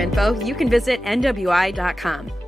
info, you can visit NWI.com.